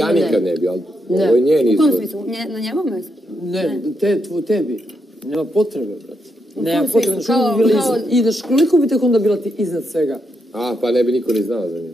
Ja nikad ne bi, ali Ne. ovo je njen U kom izbor. smislu? Nje- Na njegovom mjestu? Ne, te, tvu, tebi. Nema potrebe, brate. Nema potrebe, što Kao- bi bili kao- iznad. I znaš, koliko bi tek onda bila ti iznad svega? A, pa ne bi niko ni znao za nju.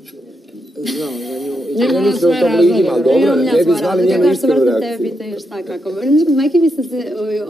Znao za nju. Ne, Ne mislim sve tabloidima, ali dobro, ne bi znali njenu iskrenu vrlo tebe reakciju. pitaju šta kako. Majke mislim se, ovaj,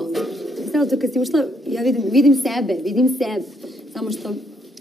stalo to kad si ušla, ja vidim, vidim sebe, vidim sebe. Samo što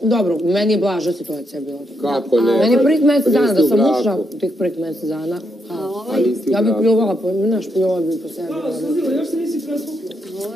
Dobro, meni je blaža situacija bila. Kako ne? Meni je prvih mjesec dana nisi da sam ušla, tih prvih mjesec dana. ovaj, nisi Ja bih pljuvala, po, znaš, pljuvala bi po sebi.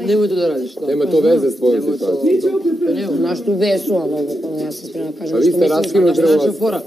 Nemoj to da radiš. Da. Nema to veze s tvojom to. situacijom. Znaš tu vesu, ali ovo, ono, ja sam spremna kažem Pa vi ste raskinuli prvo. fora.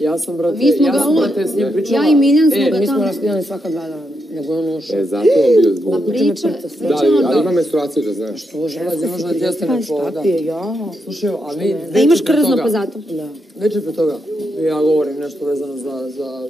Ja sam, brate, Mi smo ja ga sam, on- brate, s njim pričala. ja i Miljan smo E, ga Mi smo tamo. raskidali svaka dva dana, nego je on ušao. E, zato on bio zbog. Pa priča, priča, priča Da, ali, on. ali ima menstruaciju da znaš. To žensko Dolazi, možda ti ostane po- šta ti je, ja. Slušaj, a mi... Da imaš krzno toga- pa zato. Da. Večer pre toga, ja govorim nešto vezano za, za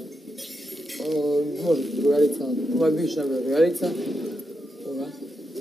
ono, može drugarica, moja bivša drugarica, ovoga,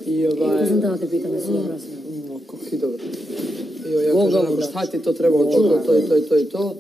i ovaj... Ja sam da te pitam, jesi dobra sam. No, kako je dobro. I ja Boga kažem, šta ti to trebalo, to, to, to, i to, i to, i to.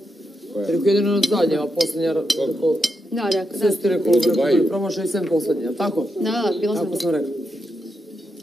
Koja? Rekao, jedino od zadnje, a posljednja, rekao, Da, rekao, sve da. ste rekao, rekao, promašaj i sem posljednje, jel tako? Da, da, bila sam Tako smo rekli.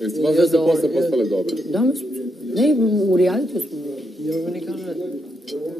Jeste vas da ste posle postale dobre. Da, mi smo, ne, u realitiju smo bili. I on meni kaže,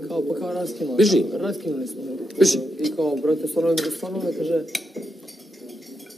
kao, pa kao raskinuli. Biži. Raskinuli smo. rekao. Biži. I kao, brate, stvarno, stvarno me kaže,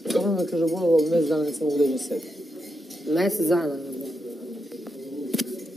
stvarno me kaže, volilo mjesec dana nisam mogu doći do sebe. Mesec dana.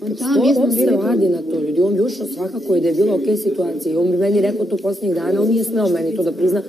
On Da, tam, mi smo se radi na to, ljudi. On bi ušao svakako i da je bilo okej situacija. I on bi meni rekao to posljednjih dana, on nije smeo meni to da prizna,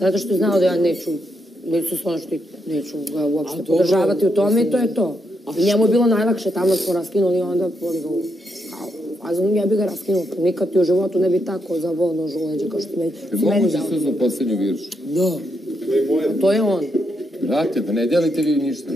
zato što je znao da ja neću, neću se štiti, neću ga uopšte dobro, podržavati u tome i to je to. I njemu je bilo najlakše, tamo smo raskinuli i onda poli ga u kao, fazon, ja bi ga raskinuo. Nikad ti u životu ne bi tako zavao nož u leđe kao što ti meni, meni Moguće su za posljednju viršu. Da. A to je on. Brate, pa ne delite vi ništa.